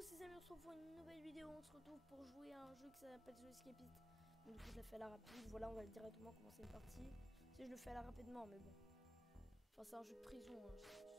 tous les amis, on se retrouve pour une nouvelle vidéo. On se retrouve pour jouer à un jeu qui s'appelle The Escapist. Donc du coup, je l'ai fait à la rapide. Voilà, on va directement commencer une partie. Je le fais à la rapidement, mais bon. Enfin, c'est un jeu de prison. hein.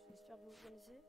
J'espère que vous le connaissez.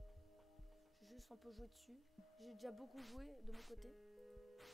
J'ai juste un peu joué dessus. J'ai déjà beaucoup joué de mon côté.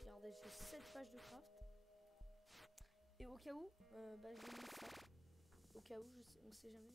Regardez, j'ai 7 pages de craft. Et au cas où, euh, bah, j'ai mis ça. Au cas où, je sais, on sait jamais.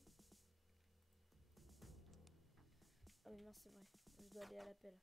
Ah mais non, c'est vrai. Je dois aller à l'appel.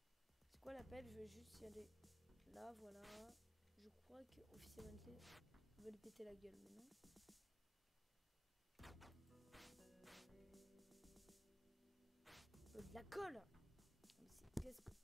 Quoi l'appel? Je vais juste y aller. Là, voilà. Je crois que Officier veut lui péter la gueule, mais non. Euh, de la colle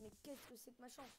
mais qu'est-ce que c'est que ma chance?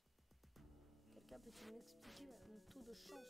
Quelqu'un peut-il m'expliquer mon taux de chance?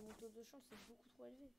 Mon taux de chance est beaucoup trop élevé.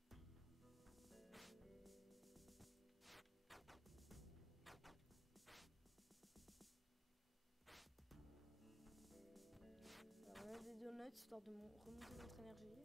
Histoire de mon- remonter notre énergie.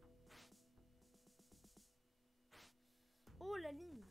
Oh la ligne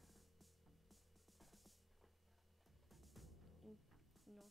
Non.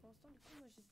Pour l'instant, du coup, moi j'ai.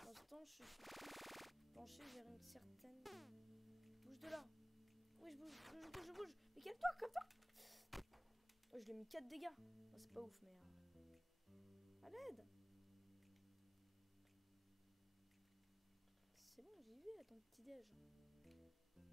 Pour l'instant, je suis penché vers une certaine. Bouge de là Oui, je bouge, je bouge, je bouge Mais calme-toi, comme Oh, je lui ai mis 4 dégâts Bon, C'est pas ouf, mais. euh, À l'aide C'est bon, j'y vais à ton petit déj.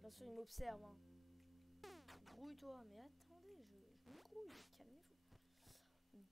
Bien sûr, il m'observe. Hein. Grouille-toi, mais attendez, je, me grouille, calmez-vous.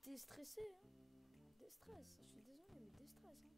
Déstressé, hein. Déstress, je suis désolé, mais déstress. Hein.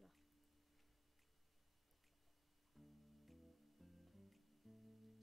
Là.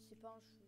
C'est pas un cheveu.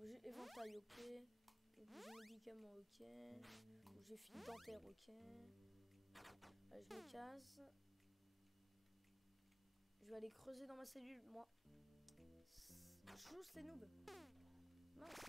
Bouger éventail, ok. Bouger médicaments, ok. Bouger fil dentaire, ok. Je me casse. Je vais aller creuser dans ma cellule, moi. Joue les noobs. Mince.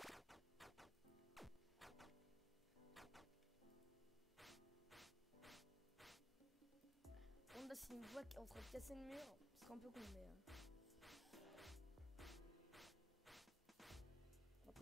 Bon, là, s'il me voit en train de casser le mur, c'est un peu con, mais. euh.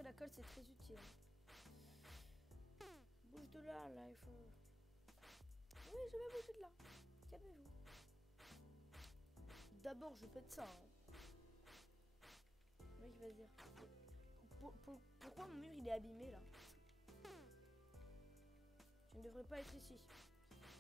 La colle, c'est très utile. Bouge de là, là, il faut. Oui, je vais bouger de là. Calmez-vous. D'abord, je pète ça. Hein. Mec va dire. Pour- pour- pourquoi mon mur il est abîmé là? Je ne devrais pas être ici.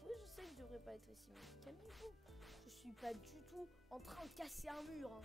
Oui, je sais que je devrais pas être ici, mais calmez-vous. Je suis pas du tout en train de casser un mur. hein.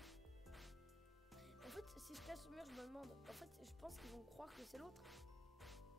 En fait, si je casse le mur, je me demande. En fait, je pense qu'ils vont croire que c'est l'autre.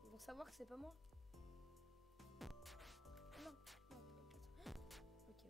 Ils vont savoir que c'est pas moi. Ah Non, non. Ok.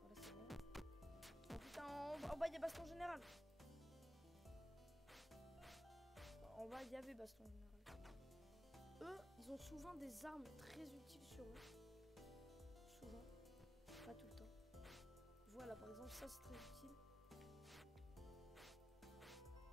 Voilà, c'est bon. Oh putain, en, en bas, il y a baston général. En bas, il y avait baston général. Eux, ils ont souvent des armes très utiles sur eux. Souvent. Pas tout le temps. Voilà, par exemple, ça, c'est très utile.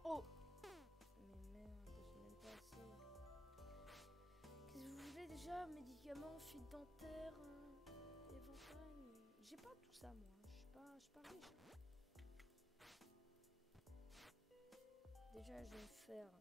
Oh Mais merde, même pas assez. Qu'est-ce que vous voulez déjà? Médicaments, fil dentaire, euh, J'ai pas tout ça, moi. Je suis pas, pas riche. Déjà, je vais faire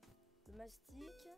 le mastic.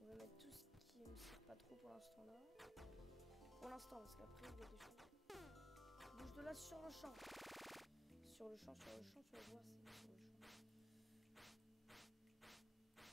On va mettre tout ce qui me sert pas trop pour l'instant là. Pour l'instant, parce qu'après, il y a des choses. Bouge de là sur le champ. Sur le champ, sur le champ, vas voir, c'est sur le champ.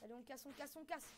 Allez, on casse, on casse, on casse.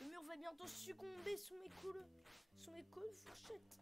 Le mur va bientôt succomber sous mes coups sous mes coups de fourchette.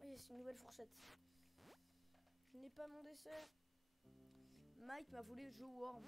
Oui, c'est une nouvelle fourchette. Je n'ai pas mon dessert. Mike m'a volé jeu Worm.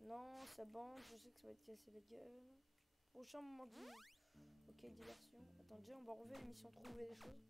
Non, ça bande, je sais que ça va te casser la gueule. Prochain moment Ok, diversion. Attends, déjà, on va enlever l'émission Trouver des choses.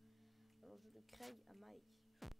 Alors, je le Craig à Mike.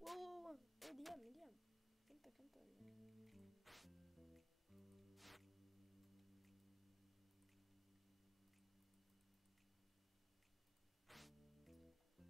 Wow, wow.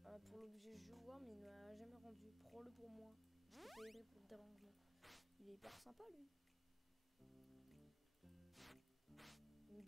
Euh, pour l'objet joueur, mais il ne l'a jamais rendu. Prends-le pour moi. Je payerai pour le dérangement. Il est hyper sympa, lui.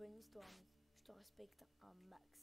bonne histoire, mec. Je te respecte un max.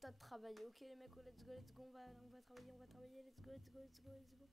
Quota de travail. Ok les mecs, oh, let's go, let's go. On va, on va travailler, on va travailler. Let's go, let's go, let's go, let's go.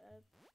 Hop.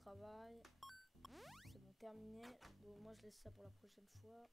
Travaille. C'est bon, terminé. Moi je laisse ça pour la prochaine fois.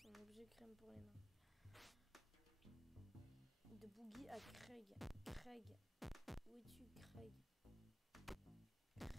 C'est un objet crème pour les mains De Boogie à Craig. Craig. Où es-tu, Craig?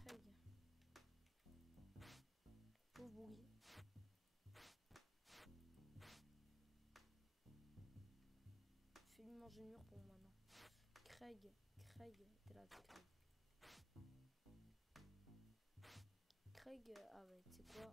Craig. Pauvre Boogie. Fais-lui manger le mur pour moi. Craig, Craig, t'es là, Craig. Craig, ah ouais, tu sais quoi?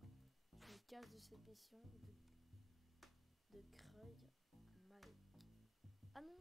Je me casse de cette mission de, de Craig à Mike. Ah non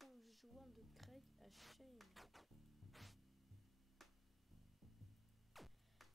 Bon, jouant de Craig à Shane.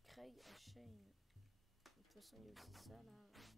Craig à Shane. De toute façon, il y a aussi ça là.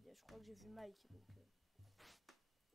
Je crois que j'ai vu Mike euh,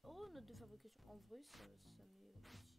Oh, note de fabrication. En vrai, ça, ça utile.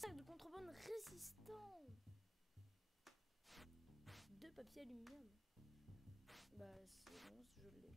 Sac de contrebande résistant. Deux papiers aluminium. Bah, c'est bon, je l'ai.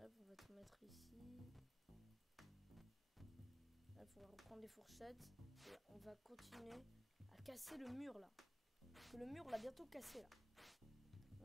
Hop, on va te mettre ici. Hop, on va reprendre les fourchettes. Et on va continuer à casser le mur là. Parce que le mur, on l'a bientôt cassé là.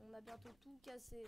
On a bientôt tout cassé.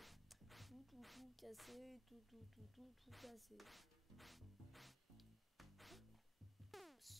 Tout, tout, tout cassé. Tout, tout, tout, tout, tout cassé.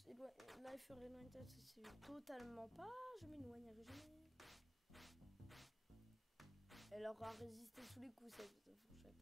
Éloi- Life Reloaded, c'est totalement pas. Je m'éloignerai jamais. Elle aura résisté sous les coups, cette fourchette.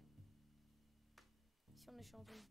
Ici, on est champion.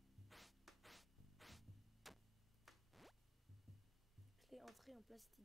Clé entrée en plastique.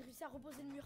J'ai réussi à reposer le mur.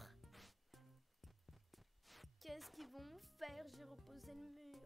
Qu'est-ce qu'ils vont faire J'ai reposé le mur.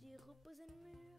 J'ai reposé le mur.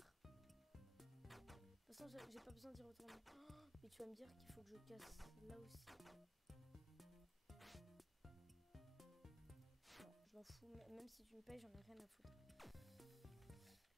De toute façon, j'ai- pas besoin d'y retourner. Oh, mais tu vas me dire qu'il faut que je casse là aussi. Non, je m'en fous. Même si tu me payes, j'en ai rien à foutre.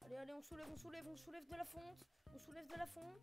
Allez, allez, on soulève, on soulève, on soulève de la fonte. On soulève de la fonte.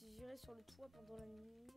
Ensuite, j'irai sur le toit pendant la nuit.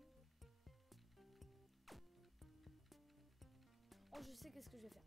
Oh, je sais qu'est-ce que je vais faire.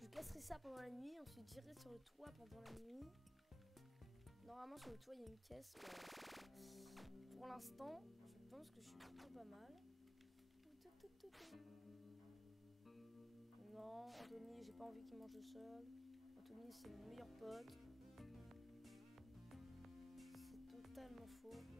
Je casserai ça pendant la nuit, ensuite j'irai sur le toit pendant la nuit. Normalement, sur le toit, il y a une caisse. ouais. Pour l'instant, je pense que je suis plutôt pas mal. Non, Anthony, j'ai pas envie qu'il mange seul. Anthony, c'est mon meilleur pote. C'est totalement faux.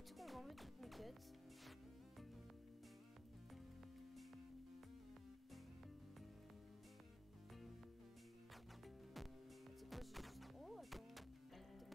Peut-être pas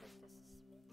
se casser si vite.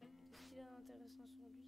Qu'est-ce qu'il a d'intéressant sur lui?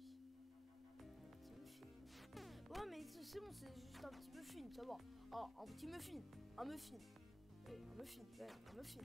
Ouais, mais c'est bon, c'est juste un petit muffin, ça va. Ah, un petit muffin. Un muffin. Un muffin, un muffin.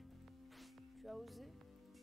Tu as osé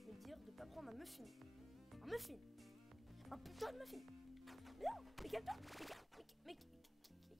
me dire de pas prendre un muffin. Un muffin. Un putain de muffin. Mais non, mais calme-toi. Mais, mais,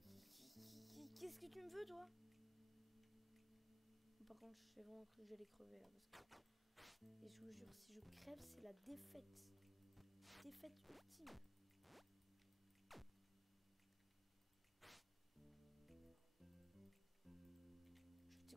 mais- qu'est-ce que tu me veux, toi? Par contre, j'ai vraiment que j'allais crever là, parce que. Et je vous jure, si je crève, c'est la défaite. Défaite ultime.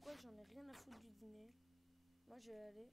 Quoi, j'en ai rien à foutre du dîner. Moi, je vais aller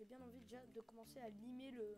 j'ai bien envie déjà de commencer à limer le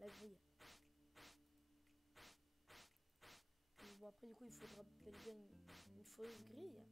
la grille. Bon après du coup il faudra bien une, une fausse grille.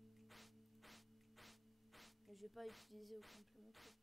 Mais je vais pas utiliser au complet mon truc.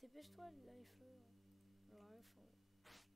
Dépêche-toi, life. Life.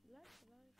Life, life.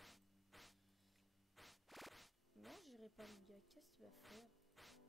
Non, j'irai pas, le gars. Qu'est-ce que tu vas faire?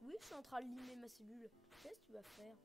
Oui, je suis en train de limer ma cellule. Qu'est-ce que tu vas faire?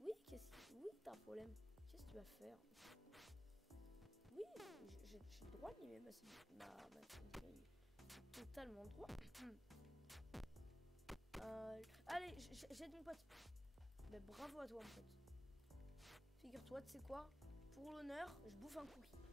Oui, qu'est-ce que... Oui, t'as un problème. Qu'est-ce que tu vas faire? Oui, j'ai le droit de limer ma cellule. Ma. Totalement droit. euh, allez, j'aide mon pote. Mais ben, bravo à toi, mon pote. Figure-toi, tu sais quoi? Pour l'honneur, je bouffe un cookie.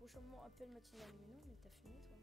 Le prochain moment, appel matinal. Mais non, mais t'as fini, toi.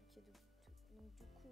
Ok, donc, du coup.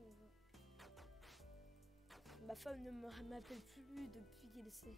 Ma femme ne m'appelle plus depuis qu'elle sait.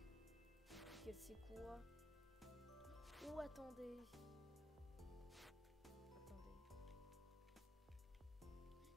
Qu'elle sait quoi Oh, attendez. Attendez.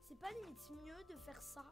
C'est pas limite mieux de faire ça?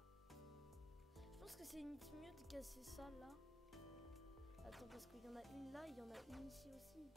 Je pense que c'est limite mieux de casser ça là. Attends, parce qu'il y en a une là, il y en a une ici aussi.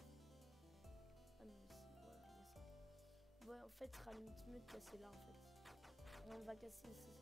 En fait, sera limite mieux de casser là en fait. on va casser ici.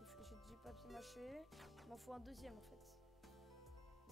J'ai du papier mâché. Il m'en faut un deuxième en fait.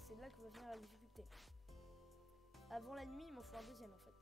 C'est là que va venir la difficulté. Avant la nuit, il m'en faut un deuxième en fait.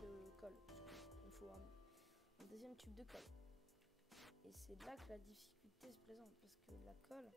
De colle faut un, deuxième tube de colle. Et c'est là que la difficulté se présente, parce que la colle,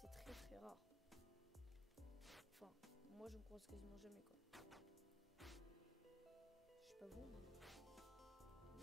c'est très très rare. Moi je me croise quasiment jamais quoi. Je sais pas vous,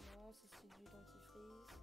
Non, ça c'est du dentifrice.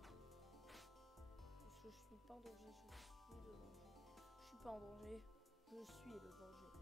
Je, suis pas en danger, je suis le danger. Je suis pas en danger, je suis le danger.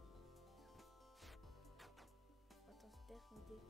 Attends, c'est idée.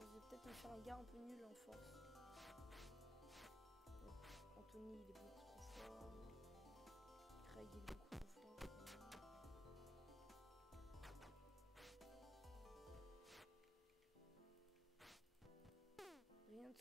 Je vais peut-être me faire un gars un peu nul en force. Anthony, il est beaucoup trop fort. Craig, il est beaucoup trop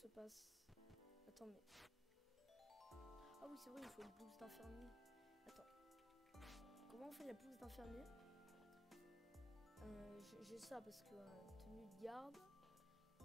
se passe. Attends, mais... Ah oui, c'est vrai, il faut une blouse d'infirmier. Attends. Comment on fait la blouse d'infirmier? Euh, J'ai ça parce que euh, tenue de garde.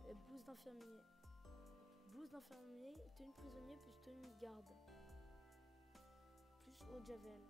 Euh, blouse d'infirmier. Blouse d'infirmier, tenue prisonnier plus tenue de garde. Plus de javel.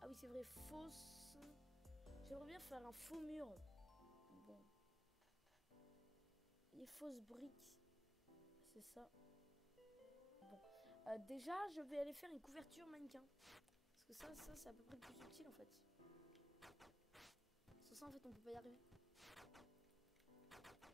Ah oui, c'est vrai, fausse. J'aimerais bien faire un faux mur. Bon. Les fausses briques. C'est ça. Bon. Euh, déjà, je vais aller faire une couverture mannequin. Parce que ça, ça, c'est à peu près plus utile en fait ça en fait on peut pas y arriver.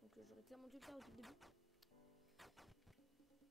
Donc euh, j'aurais clairement dû le faire au tout début.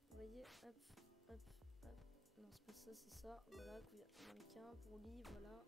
Vous voyez, hop, hop, hop. Non c'est pas ça, c'est ça. Voilà, mannequin pour lit, voilà.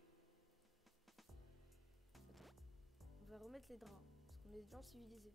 On va remettre les draps. Parce qu'on est des gens civilisés.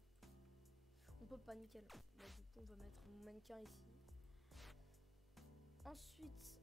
On peut pas, nickel. Bah, du coup on va mettre mon mannequin ici. Ensuite...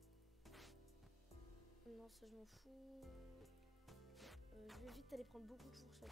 Non ça je m'en fous. Euh, je vais vite aller prendre beaucoup de fourchettes.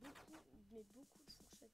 Beaucoup, mais beaucoup de fourchettes.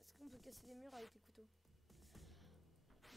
Est-ce qu'on peut casser les murs avec les couteaux?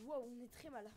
Waouh, on est très mal.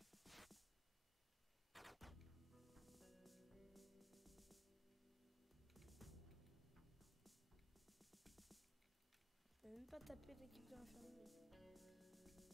Pas taper l'équipe de l'infirmerie.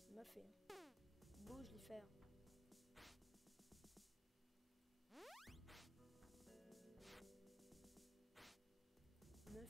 Ça m'a fait. Bouge les fers. Neuf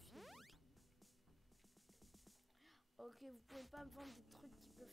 Ok, vous pouvez pas me vendre des trucs qui peuvent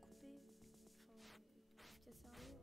couper, enfin, casser un mur.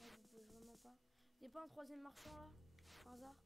Non, vous pouvez vraiment pas. Il a pas un troisième marchand là, par hasard?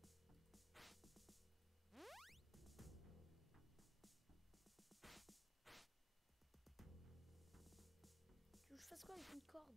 fasse quoi avec une corde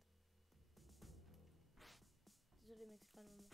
Désolé mec, c'est pas le moment.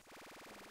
Ok,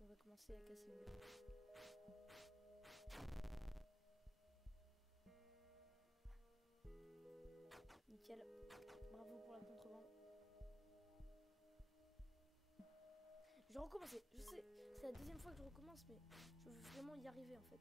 on va commencer à casser le mur. Nickel. Bravo pour la contrebande. Je vais recommencer. Je sais, c'est la deuxième fois que je recommence, mais je veux vraiment y arriver en fait.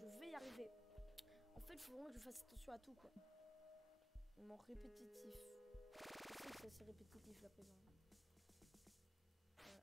Je vais y arriver. En fait, il faut vraiment que je fasse attention à tout quoi. Mon répétitif. Je que c'est assez répétitif la présent.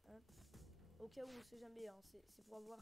Euh. Au cas où on sait jamais, hein. c'est pour avoir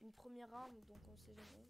une première arme, donc on sait jamais.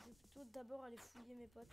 Je vais plutôt d'abord aller fouiller mes potes.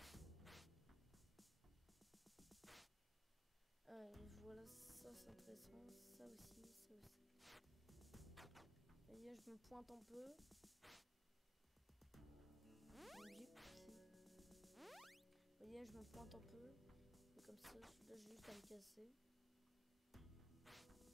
Euh, voilà, ça c'est intéressant, ça aussi. Je me pointe un peu. Voyez, je me pointe un peu. Comme ça, là, j'ai juste à me casser.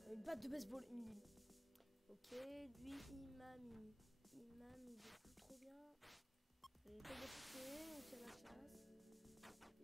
Euh, une batte de baseball. Ok, lui, il m'a mis. Il m'a mis trop bien.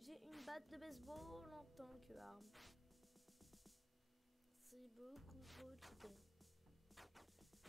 J'ai une batte de baseball en tant que arme. C'est beaucoup trop.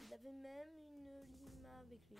Il avait même une lima avec lui.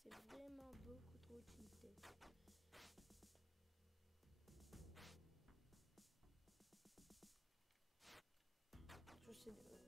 C'est vraiment beaucoup trop cheaté.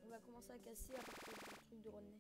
on va commencer à casser partir du truc de René.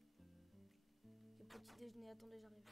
Le petit déjeuner, attendez, j'arrive.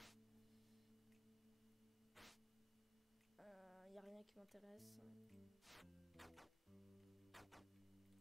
Il euh, n'y a rien qui m'intéresse.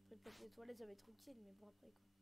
Après, peut-être les toilettes, ça va être utile, mais bon, après quoi.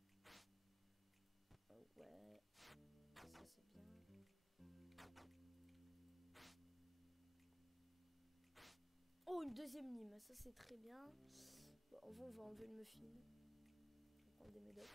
Ouais, ça c'est bien. Oh, une deuxième lime, ça c'est très bien. Bon, on va enlever le muffin des médocs.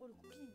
Oh le cookie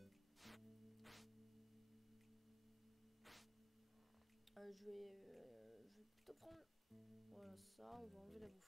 euh, je, vais, euh, je vais plutôt prendre... Voilà ça, on va enlever la bouffe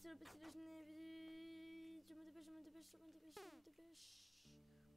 c'est le petit déjeuner, vite Je me dépêche, je me dépêche, je me dépêche, je me dépêche.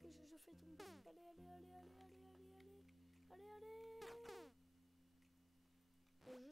Oui, je, fais tout. Allez, allez, allez, allez, allez, allez, allez. Allez, allez.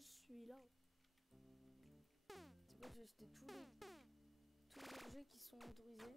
Je suis là j'ai acheté tous les, tous les objets qui sont autorisés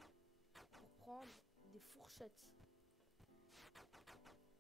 pour prendre des fourchettes.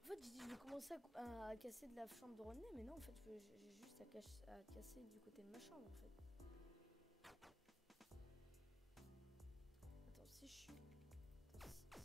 En fait, j'ai dit je vais commencer à, casser de la chambre de René, mais non, en fait, j'ai juste à, à, casser du côté de ma chambre, en fait. Si je suis...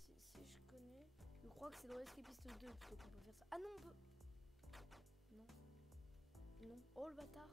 si, je connais... Je crois que c'est dans Escapist 2 plutôt qu'on peut faire ça. Ah non, on peut... Non. Non. Oh, le bâtard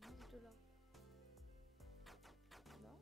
Bouge de là. Non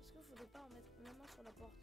Est-ce qu'il faudrait pas en mettre une main sur la porte?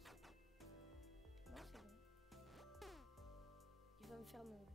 Non, c'est bon. Il va me faire non.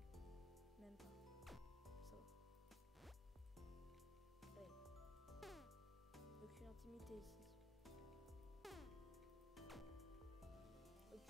Intimité ici.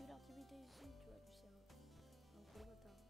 l'activité ici, tu vois, tu sais. Un gros bâtard.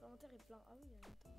Ton inventaire est plein. Ah oui, il y a un temps.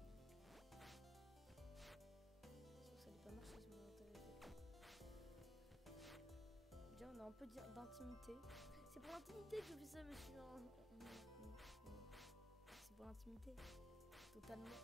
Ça n'allait pas marcher si mon inventaire était. Déjà, on a un peu d'intimité. C'est pour l'intimité que je fais ça, monsieur. C'est pour l'intimité. Totalement.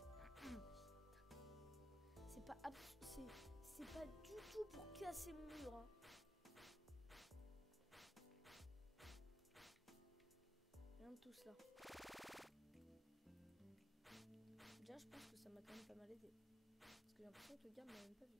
C'est pas c'est pas du tout pour casser mon mur. Hein. tout cela. Déjà, je pense que ça m'a quand même pas mal aidé. Parce que j'ai l'impression que le gars m'a même pas vu.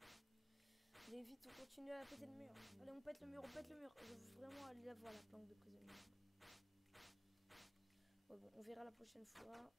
Allez, vite, on continue à péter le mur. Allez, on pète le mur, on pète le mur. Je veux vraiment aller la voir, la planque de prisonnier. bon, on verra la prochaine fois.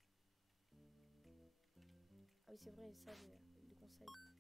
Ah oui, c'est vrai, ça, le conseil.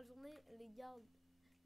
La journée, les gardes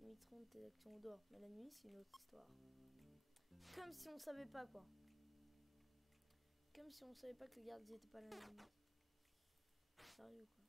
limiteront tes actions au dehors. Mais la nuit, c'est une autre histoire. Comme si on savait pas, quoi. Comme si on savait pas que les gardes étaient pas là. Sérieux quoi.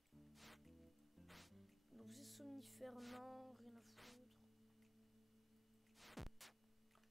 L'objet somnifère, non, rien à foutre.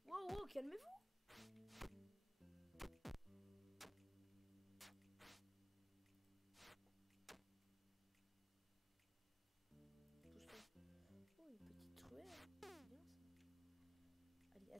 Wow, wow, calmez-vous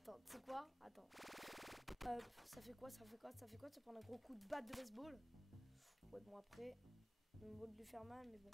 attends, c'est quoi? Attends. Hop, ça fait quoi Ça fait quoi Ça fait quoi Tu prends un gros coup de batte de baseball? Ouais, bon, après, on va lui faire mal, mais bon.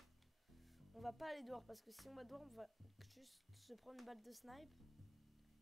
On va pas aller dehors parce que si on va dehors, on va juste se prendre une balle de snipe.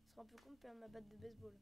Ce sera un peu con de perdre ma batte de baseball.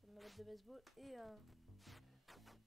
Prendre ma batte de baseball et, euh,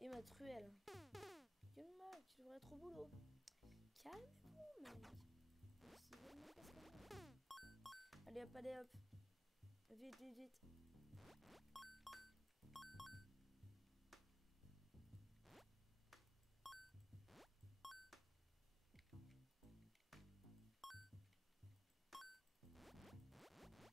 et ma truelle. Tu devrais être au boulot. Calme-vous, mec. Allez hop, allez hop. Vite, vite, vite.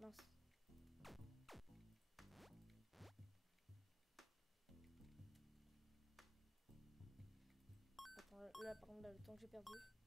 Mince. Attends, là, par contre, là, le temps que j'ai perdu.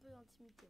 Peu d'intimité.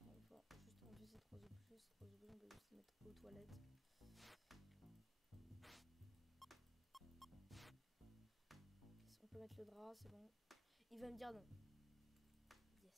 On va juste enlever ces trois objets. Ces trois objets, on peut juste les mettre aux toilettes. On peut mettre le drap, c'est bon. Il va me dire non. Yes.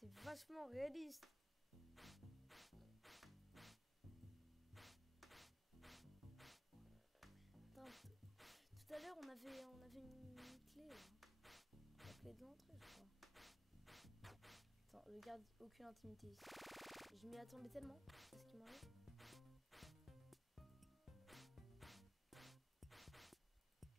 C'est vachement réaliste. On avait une clé là. La clé de l'entrée je crois. Attends, regarde, aucune intimité ici. Je m'y attendais tellement. Qu'est-ce qui m'arrive?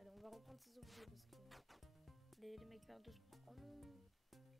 Allez, on va reprendre ces objets parce que les, les mecs perdent de. Oh non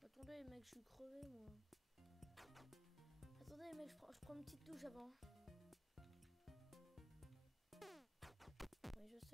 Attendez les mecs, je suis crevé moi. Attendez les mecs, je prends, je prends une petite douche avant.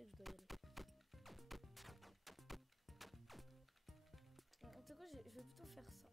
Je dois. En tout cas, je vais plutôt faire ça.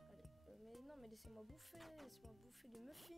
Allez, euh, mais non, mais laissez-moi bouffer, laissez-moi bouffer du muffin.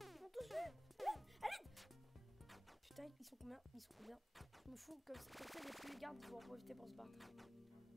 Ils vont tous. Allez, Putain, ils sont combien? Ils sont combien? Je me fous, comme ça, comme ça, a plus les gardes, ils en profiter pour se battre.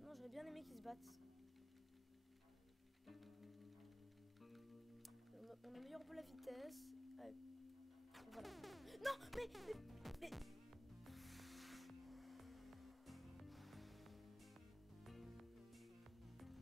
Non, j'aurais bien aimé qu'ils se battent. On, améliore un peu la vitesse. Non, mais, mais, mais-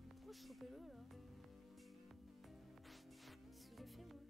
Pourquoi je chopais le là? Qu'est-ce que j'ai fait moi?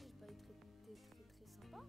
J'ai pas été très, très, très, sympa.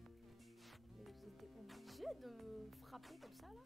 Mais vous étiez obligé de me frapper comme ça là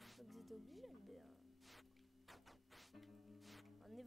Je pense que vous étiez obligé, mais. euh,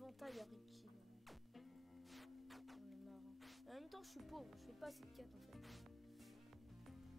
à. En même temps, je suis pauvre, je fais pas assez de quêtes en fait.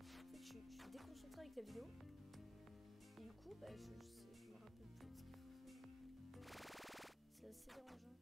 En fait, je, suis- je déconcentré avec la vidéo. Et du coup, bah, je, sais- je me rappelle plus de ce qu'il faut faire. C'est assez dérangeant.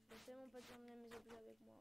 Je peux tellement pas terminer mes objets avec moi.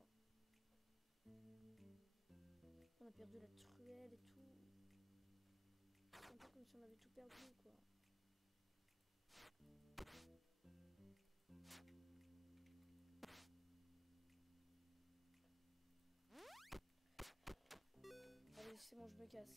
On a perdu la truelle et tout. C'est un peu comme si on avait tout perdu, c'est bon, je me casse.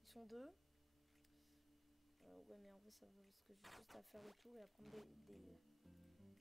Ils sont deux. Euh, ouais, mais en vrai, ça va parce que j'ai juste à faire le tour et à prendre des.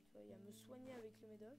Tu vois, il y a me soigner avec le médoc.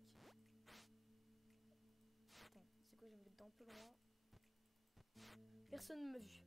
Attends, c'est quoi, je vais me mettre un peu loin. Personne ne m'a vu.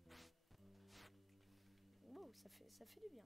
Wow, ça fait, ça fait du bien.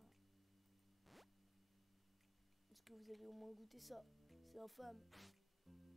Est-ce que vous avez au moins goûté ça? C'est infâme.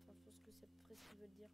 Enfin, je pense que c'est près ce qu'ils veulent dire.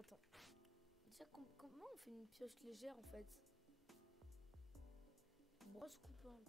Attends. Déjà, com- comment on fait une pioche légère en fait? Brosse coupante.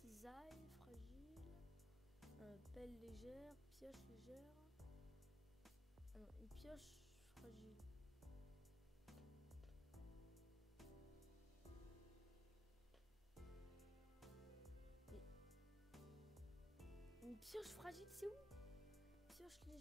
Cisaille fragile. Pelle légère. Pioche légère. Ah non, une pioche fragile. Une pioche fragile, c'est où? Légère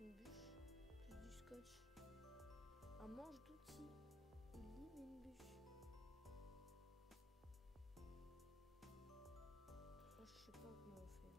une bûche, plus du scotch. Un manche d'outils, une lime et une bûche. Oh, je sais pas comment on fait.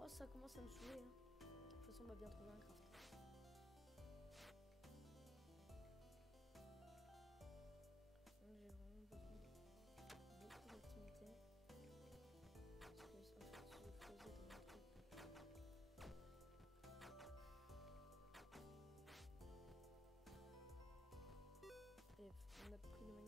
Oh, ça commence à me saouler. hein. De toute façon, on va bien trouver un craft.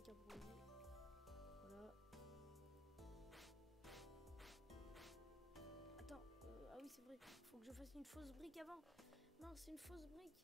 Voilà. Attends, euh, ah oui c'est vrai, faut que je fasse une fausse brique avant. Non, c'est une fausse brique.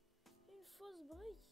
Une fausse brique.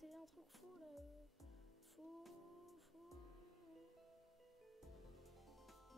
C'est un truc faux là. Faux, faux.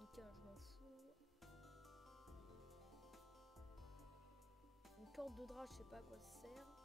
Nickel, je m'en fous. Une corde de drap, je sais pas à quoi ça sert.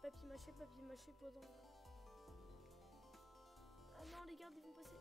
Papier mâché, papier mâché, posant. Ah non, les gardes, ils vont passer.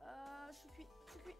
Ah, je suis cuit, je suis cuit.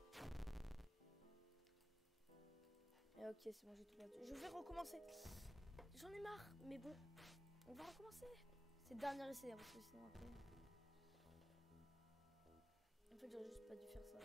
Et ok, c'est bon, j'ai tout perdu. Je vais recommencer. J'en ai marre, mais bon, on va recommencer. C'est le dernier essai, hein, parce que sinon après. En fait, j'aurais juste pas dû faire ça.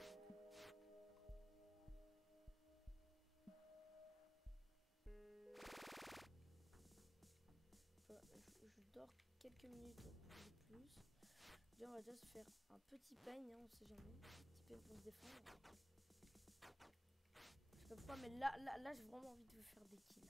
Quelques minutes de plus. On va déjà se faire un petit peigne, hein, on sait jamais. Un petit peigne pour se défendre. Je sais pas pourquoi, mais là, là, là j'ai vraiment envie de vous faire des kills.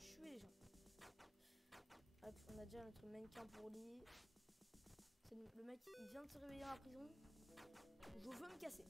Tuer les gens. Hop, on a déjà notre mannequin pour lui. Le, mec, il vient de se réveiller dans la prison. Je veux me casser.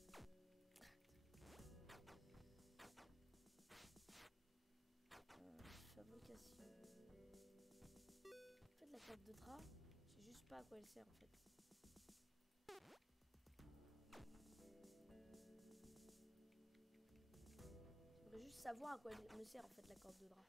Carte de drap, je sais juste pas à quoi elle sert en fait. J'aimerais juste savoir à quoi elle me sert en fait la corde de drap.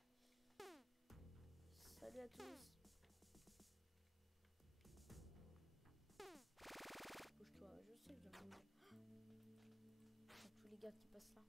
Salut à tous. Bouge-toi, je sais que je viens de bouger. tous les gars qui passent là.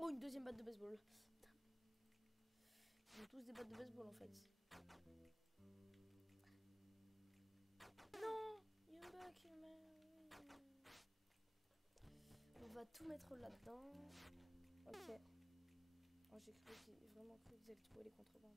Oh, une deuxième batte de baseball. Ils ont tous des battes de baseball en fait. Non. On va tout mettre là-dedans. J'ai cru vraiment cru que vous alliez trouver les contrebandes.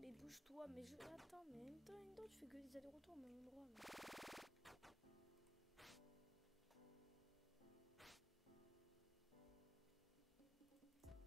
Mais bouge-toi, mais je. Attends, mais même temps, en même temps, tu fais que des allers-retours au même endroit.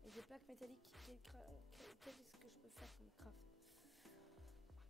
Et des plaques métalliques, quel cra- quel- qu'est-ce que je peux faire comme craft?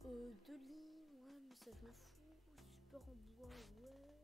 Euh, De lit, ouais, mais ça je me fous. Super en bois, ouais.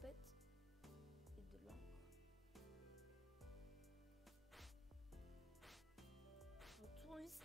Salopette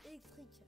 et électrique.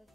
Ah, oh.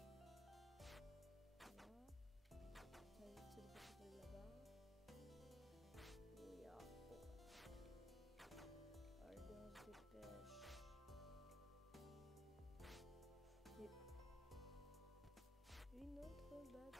une autre batte.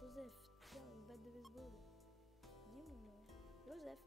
Joseph, tiens, une batte de baseball. Dis mon nom. Joseph.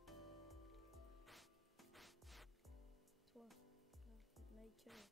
Toi, ah, Michael.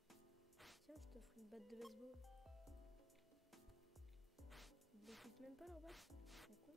Tiens, je t'offre une batte de baseball. L'écoutent même pas batte. C'est con.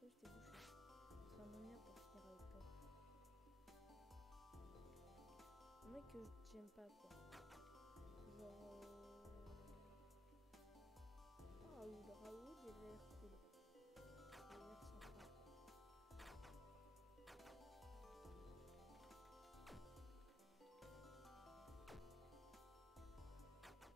Ça, je t'ai bouché. Ce sera mon pour finir avec toi. Un mec que j'aime pas, quoi.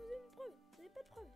Vous avez une preuve Vous avez pas de preuve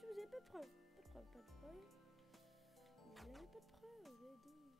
Si, vous avez pas de preuve Pas de preuve, pas de preuve. Vous n'avez pas de preuve, je l'ai dit.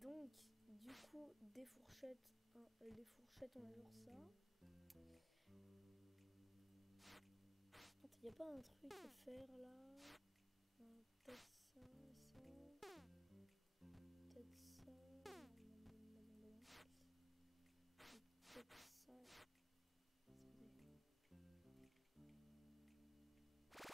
Donc, du coup, des fourchettes. hein, euh, les fourchettes, on adore ça. Il n'y a pas un truc à faire là?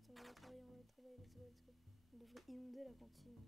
Vite, on va travailler, on va travailler, let's go, let's go. On devrait inonder la cantine.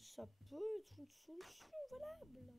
Ça peut être une solution valable.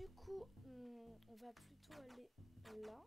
Du coup, hum, on va plutôt aller là.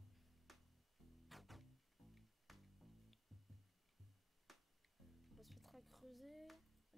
On va se mettre à creuser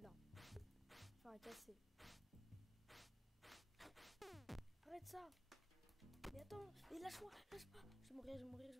là. Enfin, à casser. Arrête ça Mais attends Mais lâche-moi Lâche-moi Je vais mourir, je vais mourir,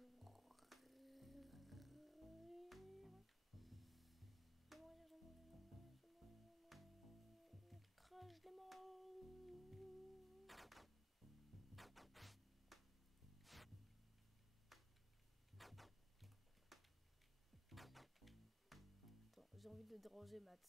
envie de déranger, Matt.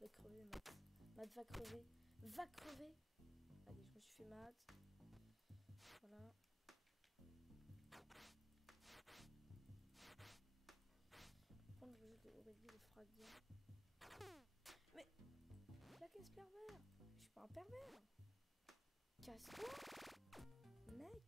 Va crever, Matt. Matt va crever. Va crever Allez, je me suis fait Matt. Voilà. Mais la caisse pervers Je suis pas un pervers Casse-toi Mec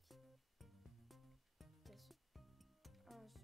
Casse. Ah, je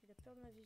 J'ai la peur de ma vie,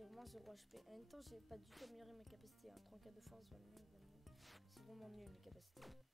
J'ai vraiment 0 HP. En même temps, j'ai pas du tout amélioré mes capacités. Hein. 34 de force, 29, 29. C'est vraiment mes capacités.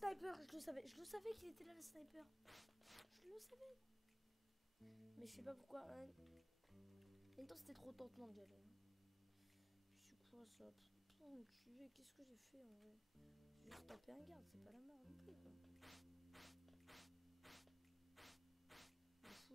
Sniper Je le savais, je le savais qu'il était là, le sniper. Je le savais. Mais je sais pas pourquoi. hein. En temps, c'était trop tentant d'y aller. C'est quoi ça? Qu'est-ce que j'ai fait en vrai? J'ai juste tapé un garde, c'est pas la mort non plus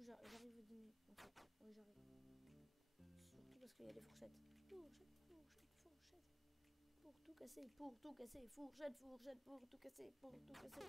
j'arrive au dîner. J'arrive. Surtout parce qu'il y a des fourchettes. Fourchette, fourchette, fourchette. Pour tout casser, pour tout casser. Fourchette, fourchette, pour tout casser, pour tout casser.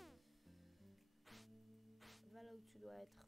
Va là où tu dois être.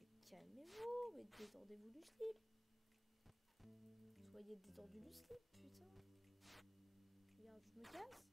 Mais calmez-vous, mais détendez-vous du slip. Soyez détendu du slip, putain. Regarde, je me casse.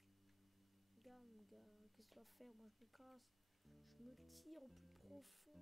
Regarde, gars, qu'est-ce que tu vas faire? Moi, je me casse. Je me tire au plus profond.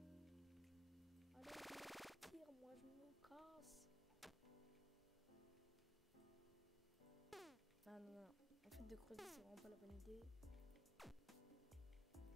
C'est vraiment pas la bonne idée.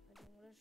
Allez, lâche.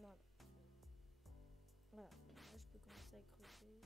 Non. Voilà, là, je peux commencer à creuser.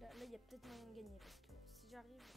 Là, il y a peut-être moyen de gagner parce que si j'arrive à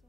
ça,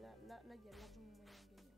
là, là, là, il y a largement moyen de gagner.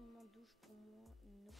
Moment de douche pour moi Non.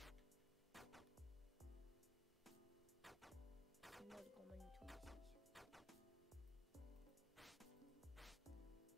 Moi le grand Manitou ici.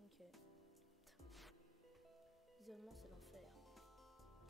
Ok. L'isolement c'est l'enfer.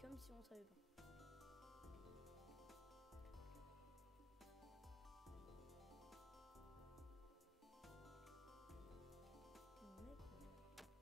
Comme si on savait pas.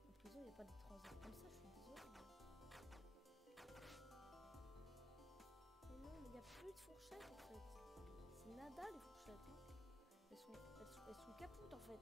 En prison il n'y a pas de transits comme ça, je en fait. C'est nada les fourchettes. hein. Elles, sont, elles, sont, elles capoutes en fait.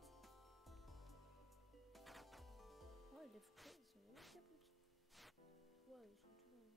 Ouais, les fourchettes elles sont vraiment capoutes. Ouais, ils sont tout.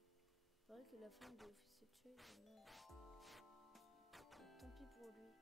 C'est vrai que la femme de l'officier Chase, elle meurt. Mais Tant pis pour lui.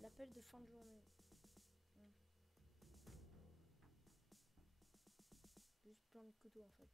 L'appel de fin de journée. Couteaux en fait.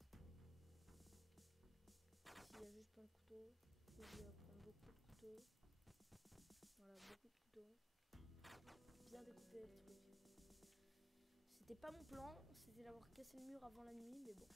S'il y a juste plein de couteaux, je vais prendre beaucoup de couteaux. Voilà, beaucoup de couteaux. Bien découper le truc. C'était pas mon plan, c'était d'avoir cassé le mur avant la nuit, mais bon.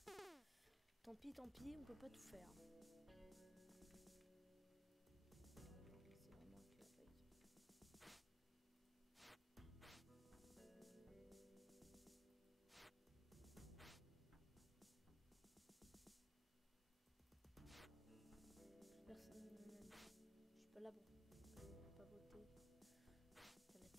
Tant pis, tant pis, on peut pas tout faire.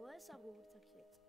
Ouais, ça roule, t'inquiète.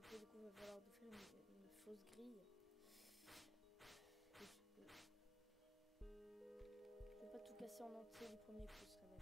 Après, du coup, il va falloir de faire une, fausse grille. Je vais pas tout casser en entier du premier coup, ce serait bête.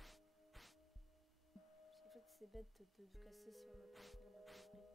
Fait, c'est bête de tout casser si on n'a pas encore la vraie grille.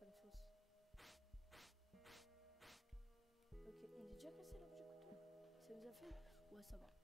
La fausse. Ok, il est déjà cassé l'objet couteau? Ça nous a fait? Ouais, ça va.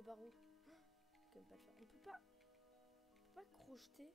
Les barreaux. On peut pas faire. On peut pas. On peut pas crocheter.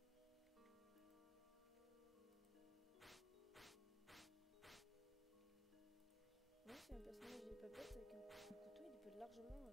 C'est un personnage il est pas bête avec un couteau, il peut largement euh,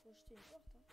crocheter une porte. Hein.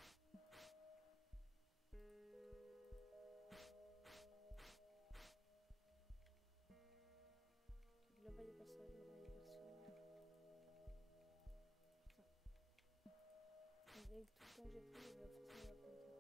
Avec tout que j'ai pris,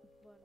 quelqu'un. Voilà.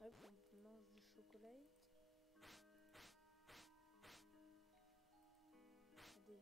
Hop, on mange du chocolat. Des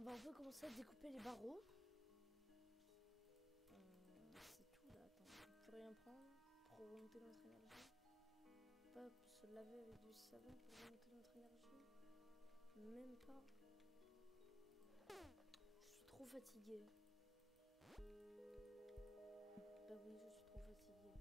On va un peu commencer à découper les barreaux. Hum, c'est tout là, attends, on peut plus rien prendre pour remonter notre énergie. Pas se laver avec du savon pour remonter notre énergie. Même pas. Je suis trop fatiguée. Bah oui, je suis trop fatiguée.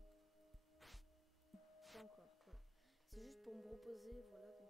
Pas encore, voilà. C'est juste pour me reposer, voilà,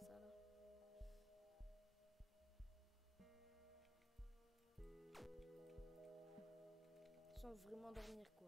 sans vraiment dormir quoi.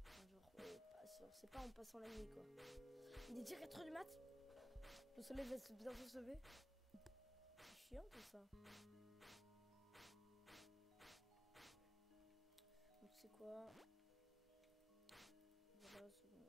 Enfin, genre, euh, c'est pas en passant la nuit quoi. Il est déjà 4h du mat Le soleil va se bientôt se lever. C'est chiant tout ça. Donc c'est quoi? Voilà, c'est bon.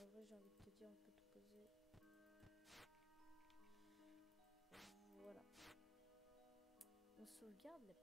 En vrai j'ai envie de te dire on peut tout poser. Voilà. On sauvegarde la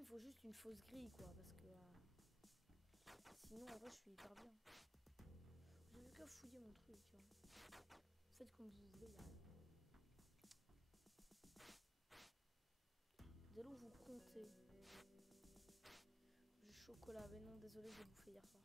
il faut juste une fausse grille, quoi, parce que... euh, Sinon, en vrai, je suis hyper bien. Vous avez qu'à fouiller mon truc, hein. Faites comme vous voulez, là. Allons vous compter. Du chocolat, mais non, désolé, j'ai bouffé hier soir.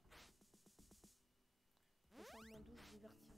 Le changement de douche.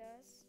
Casse.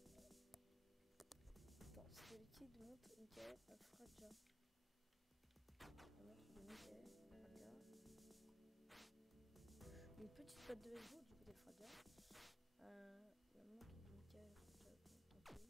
Le liquide montre Michael à montre de. Une petite patte de baseball du côté de Fraja. Euh, la montre de Michael Fraja. Tant pis.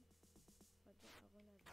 Fraja à Ronaldo.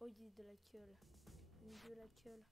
Oh, il est de la. Il est de la queue.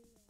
Hein.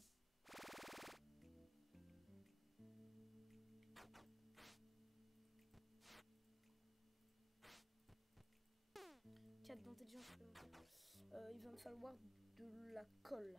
4 d'intelligence supplémentaire. Il va me falloir de la colle.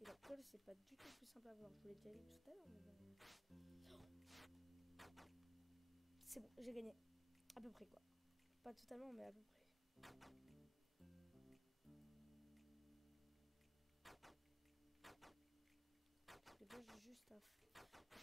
Et la colle, c'est pas du tout plus simple à avoir. Je vous l'ai dit tout à l'heure. C'est bon, j'ai gagné. À peu près, quoi. Pas totalement, mais à peu près. Juste à,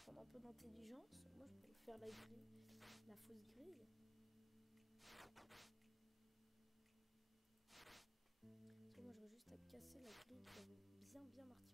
prendre un peu d'intelligence. Moi, je peux faire la grille, la fausse grille. Parce que moi, j'aurais juste à casser la grille avait bien, bien martyrisé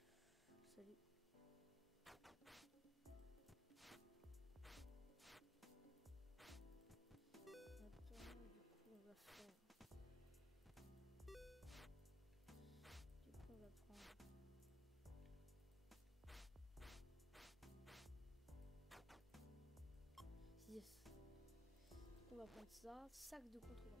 va prendre ça. Sac de contrebande.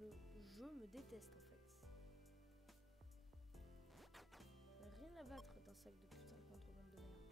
Le jeu me déteste en fait. Rien à battre d'un sac de putain de contrebande de merde.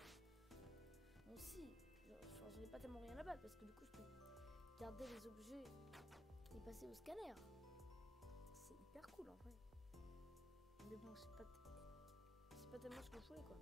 Bon si, je- n'ai pas tellement rien à battre parce que du coup je peux garder les objets et passer au scanner. C'est hyper cool en vrai. Mais bon, c'est pas, c'est pas tellement ce que je voulais quoi.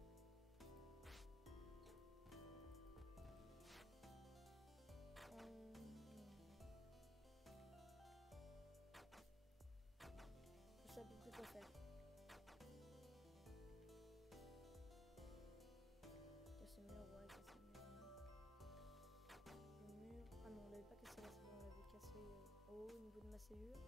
Au niveau de ma cellule.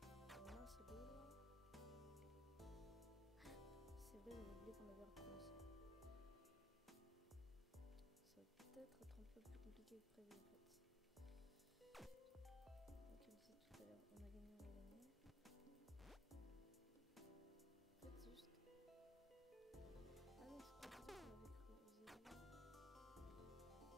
Voilà, c'est là. C'est vrai, j'avais oublié qu'on avait recommencé. Ça va peut-être être un peu plus compliqué que prévu en fait.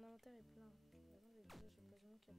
9 est plein. J'ai déjà, j'ai quasiment 4.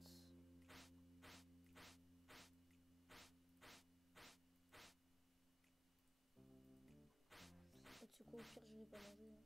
Tu quoi, au pire, je n'ai pas. Hein.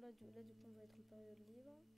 Là du, là, du coup, on va être en période libre.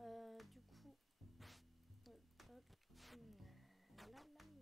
Euh, du coup, hop. La la la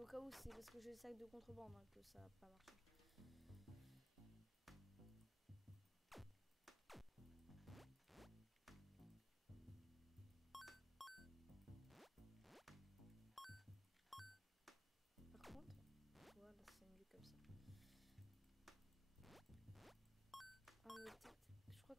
au cas où, c'est parce que j'ai le sac de contrebande hein, que ça n'a pas marché.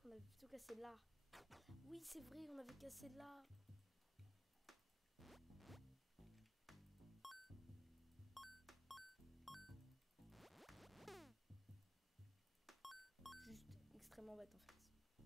Qu'on avait plutôt cassé là. Oui, c'est vrai, on avait cassé là. Juste extrêmement bête en fait.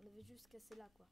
On avait juste cassé là quoi.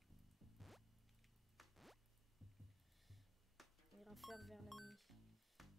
On ira faire vers la nuit.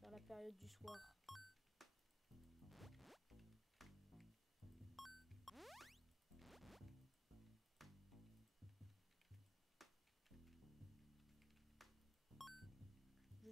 Vers la période du soir.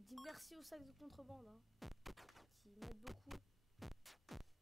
Dis merci aux sacs de contrebande, hein, qui m'aident beaucoup.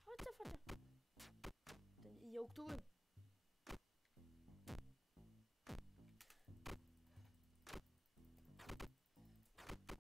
Oh, tiens. Il y a Octoweb.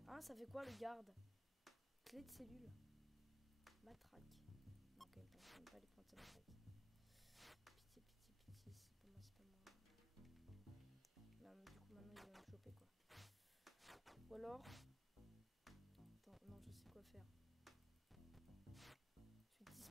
Ah, ça fait quoi le garde? Clé de cellule. Matraque. Ok, je pas les de sa matraque. Pitié, pitié, pitié, c'est pas moi, c'est pas moi. Là, du coup, maintenant, il va me choper, quoi. Ou alors...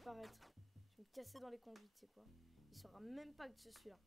Je vais me casser dans les conduites, c'est quoi Il saura même pas que je suis là.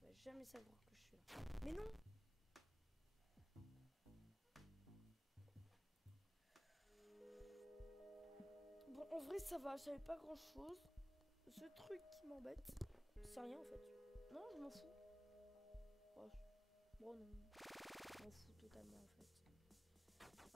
Il va jamais savoir que je suis là. Mais non Bon, en vrai, ça va. Je savais pas grand chose. Ce truc qui m'embête, c'est rien en fait. Non, je m'en fous. Oh, bon, non.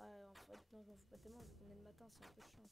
Ah, en fait, non, je m'en fous pas tellement. Vu qu'on est le matin, c'est un peu chiant.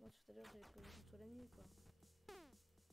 Moi, tout à l'heure, j'avais qu'on soit la nuit quoi.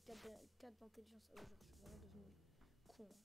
4 d'intelligence. Ah ouais, je suis vraiment devenu con. Hein.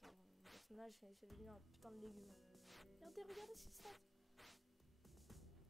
Genre, mon personnage, c'est devenu un putain de légume. Regardez, regardez ce qui se passe.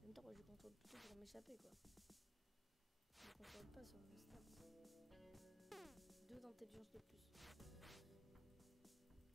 En même temps, moi, je contrôle plutôt pour m'échapper, quoi. Je contrôle pas sur mon stats. Deux d'intelligence de plus.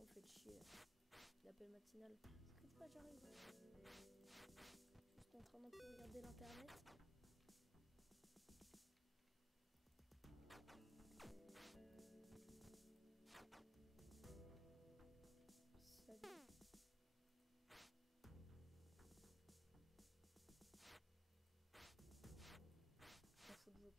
On fait chier. L'appel matinal. Pas, j'arrive. Juste en train d'un peu regarder l'internet.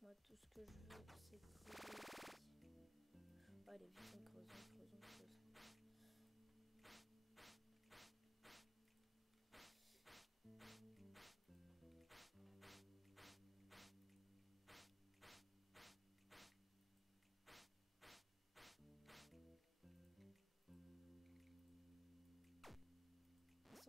Moi, tout ce que je veux, c'est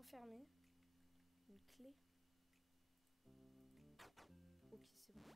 Fermés. Une clé. Ok, c'est bon.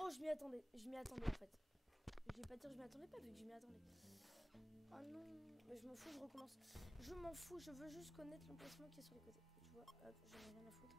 Oh, je m'y attendais. Je m'y attendais en fait. Je vais pas dire je m'y attendais pas vu que je m'y attendais. Oh non, mais je m'en fous, je recommence. Je m'en fous, je veux juste connaître l'emplacement qui est sur les côtés. Tu vois, hop, j'en ai rien à foutre.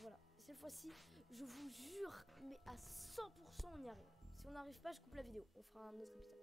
Voilà, cette fois-ci, je vous jure, mais à 100% on y arrive. Si on n'arrive pas, je coupe la vidéo. On fera un autre épisode.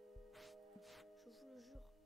Je vous le jure.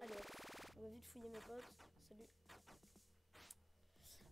Allez, on va vite fouiller mes potes. Salut.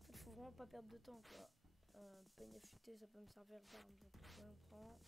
En fait, faut vraiment pas perdre de temps, quoi. Euh, peigne affûté, ça peut me servir d'arme. Donc, on prend.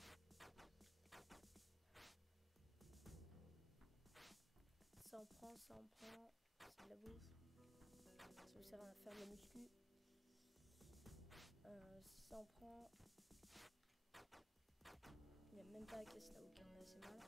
Ça en prend, ça en prend. C'est de la bouffe. Ça me sert à faire de la muscu. Euh, ça en prend. Il n'y a même pas la caisse là, ok, on est assez mal.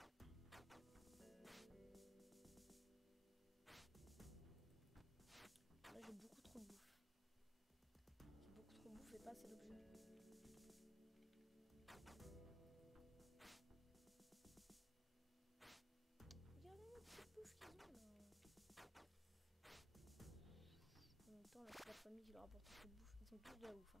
De la ouf. Hein.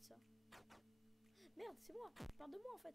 Ça. Merde, c'est moi. Parle de moi en fait.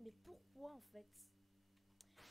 Mais pourquoi en fait?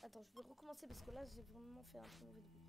Attends, je vais recommencer parce que là j'ai vraiment fait un très mauvais début.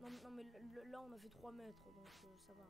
Non, non mais le- là on a fait 3 mètres donc euh, ça va.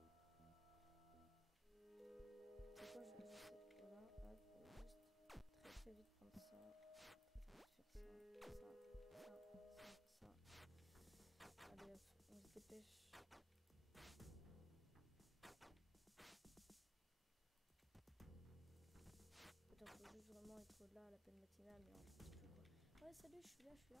Ouais, salut, je suis là, je suis là.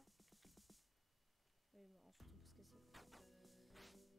Oui, mais. Ça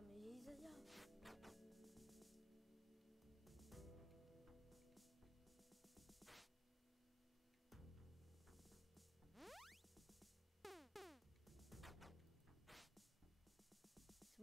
mais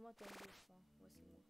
C'est moi crois. Ouais, c'est moi.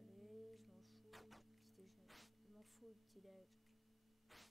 Allez, je m'en fous. Petit déjeuner. Je m'en fous, petit déj.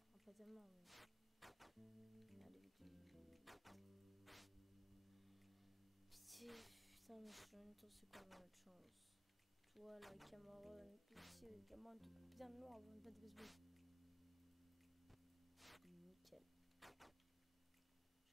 Enfin, pas tellement, mais. Allez, vite, vite, putain, mais je suis en même c'est ma chance Toi, la Cameron, pitié, bien de long avant de baseball. Nickel.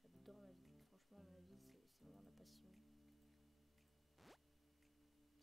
J'adore ma vie. Franchement, ma vie, c'est c'est vraiment la passion.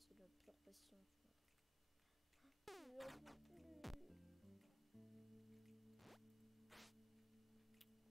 C'est la pure passion, tu vois.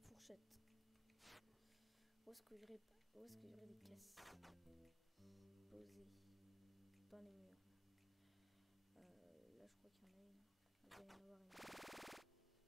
Fourchette. Où est-ce que j'aurais des caisses? Dans les murs Euh, Là, je crois qu'il y en a une. Il va y en avoir une.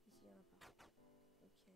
Ici, il n'y en a pas. Ok.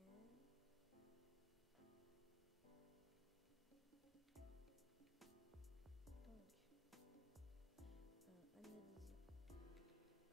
Donc, euh, analyse.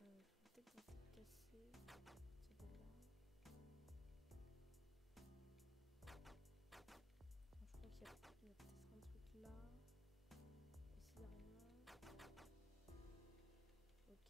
Euh, faut peut-être un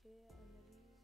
Ok, analyse.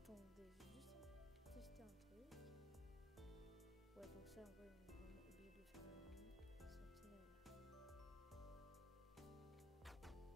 Attendez, juste testé un truc. Ouais, donc ça, on vraiment obligé de faire nuit. Sentinelle.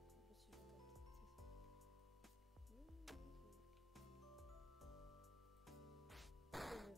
Si je vais pas tester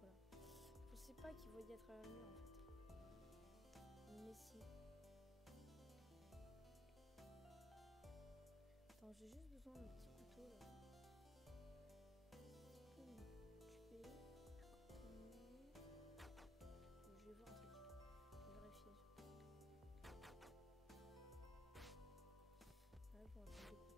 voilà. Je pensais pas qu'il voyait à travers le mur, en fait. Mais si. J'ai juste besoin d'un petit couteau, là.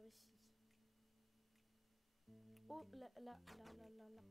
Ici Oh, là, là, là, là, là, là.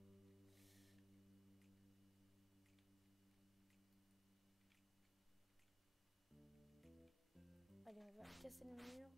Allez, on va casser le mur.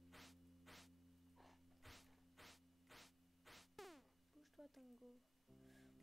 Bouge-toi, Tango.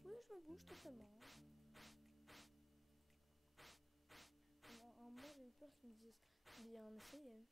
Oui, je me bouge totalement. Pendant un moment, j'ai eu peur qu'ils me disent bien essayé.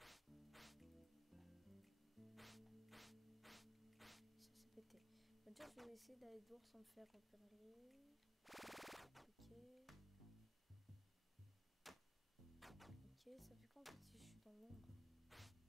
Je vais essayer d'aller dehors sans me faire repérer. Ok. Ok, ça fait quoi en fait si je suis dans l'ombre?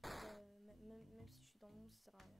Euh, même, si je suis dans l'ombre, ça sert à rien.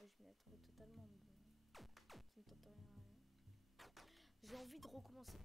Ok. Je m'y attendais totalement, rien. J'ai envie de recommencer.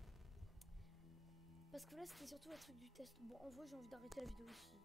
Parce que là, c'était surtout un truc du test. Bon, en vrai, j'ai envie d'arrêter la vidéo ici.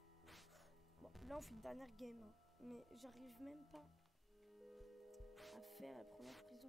Bon, là, on fait une dernière game. hein. Mais j'arrive même pas à faire la première prison.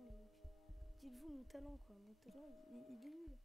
Dites-vous mon talent, quoi. Mon talent, il, est nul.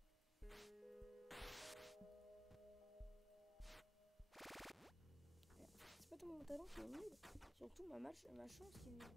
C'est pas tout mon talent qui est nul. Surtout ma, ma chance qui est nulle.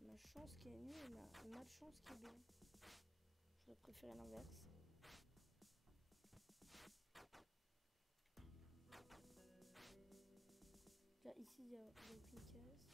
Ma, chance qui est nulle et ma malchance qui est bien. J'aurais préféré l'inverse. Là, ici, il y a, a aucune caisse.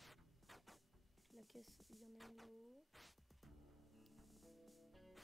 Caisse, il y en a une là-haut.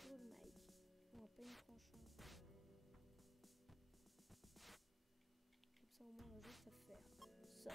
Oh, le Mike. On n'a pas une tranchant. Comme ça, au moins, on a juste à faire. Ça.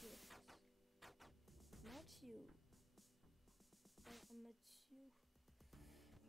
Chance. Mathieu. Mathieu.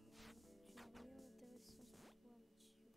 Euh, Tu n'as rien d'intéressant sur toi, Mathieu.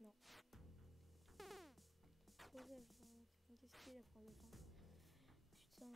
Non. Posez le fond. Qu'est-ce qu'il a pour le fond Putain,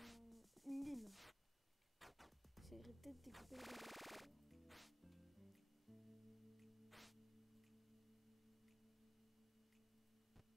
une lime. J'essaierai peut-être découper les.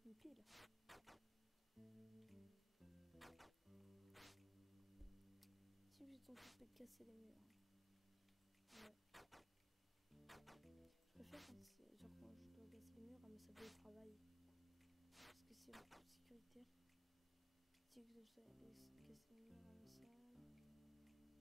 Une pile. sont occupés de casser les murs. Ouais. Je préfère quand, genre, quand je dois casser les murs à me savoir au travail. Parce que c'est beaucoup de sécurité. Si que dois casser les murs à ma salle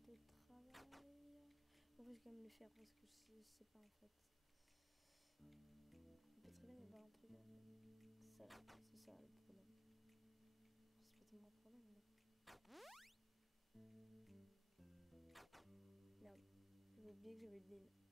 de travail. Je vais quand même le faire parce que je sais pas en fait. On peut très bien y avoir un truc c'est ça le problème. C'est pas tellement un problème, mais. Merde, j'avais oublié que j'avais l'île. Ouais,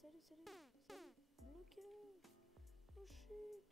salut, salut, salut. Bloquez-le. Oh shit.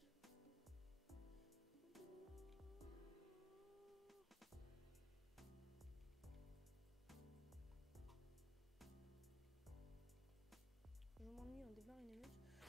Je m'ennuie, on démarre une minute.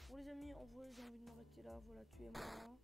Bon les amis, en vrai j'ai envie de m'arrêter là, voilà, tuez-moi.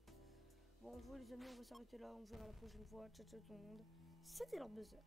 Bon en vrai les amis, on va s'arrêter là, on verra la prochaine fois. Ciao ciao tout le monde. C'était leur buzzer.